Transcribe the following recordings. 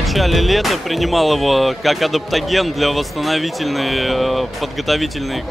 начале лета принимал его как адаптоген для восстановительной, э, подготовительной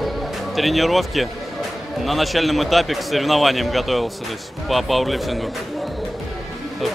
тренировки. На начальном этапе к соревнованиям готовился, то есть по пауэрлифтингу.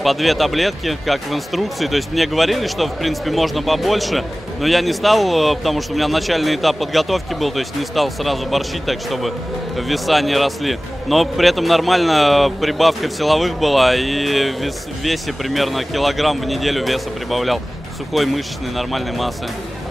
По две таблетки, как в инструкции. То есть мне говорили, что в принципе можно побольше, но я не стал, э, потому что у меня начальный этап подготовки был, то есть не стал сразу борщить так, чтобы веса не росли. Но при этом нормально прибавка в силовых была, и в весе примерно килограмм в неделю веса прибавлял. Сухой, мышечной, нормальной массы.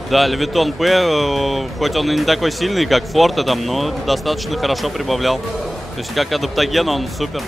Да, Левитон П, э, хоть он и не такой сильный, как Форте, там, но достаточно хорошо прибавлял. То есть как адаптоген он супер.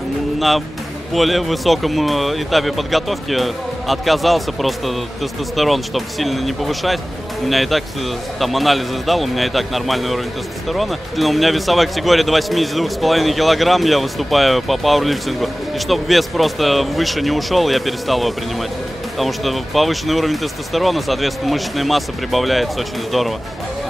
На более высоком э, этапе подготовки отказался просто тестостерон, чтобы сильно не повышать. У меня и так э, там анализы сдал, у меня и так нормальный уровень тестостерона. У меня весовая категория до 82,5 килограмм, я выступаю по пауэрлифтингу. И чтобы вес просто выше не ушел, я перестал его принимать. Потому что повышенный уровень тестостерона, соответственно, мышечная масса прибавляется очень здорово.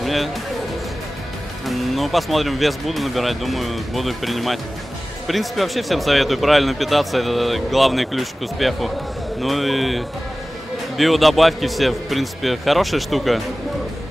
Мне... Ну, посмотрим, вес буду набирать, думаю, буду принимать принципе, вообще всем советую правильно питаться. Это главный ключ к успеху. Ну и биодобавки все, в принципе, хорошая штука.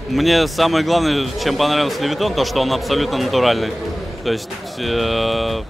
Мне самое главное, чем понравился Левитон, то, что он абсолютно натуральный. То есть э,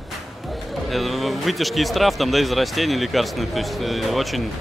вытяжки из трав, там, да, из растений лекарственных, то есть э, очень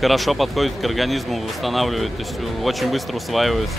хорошо подходит к организму, восстанавливает, то есть очень быстро усваивается.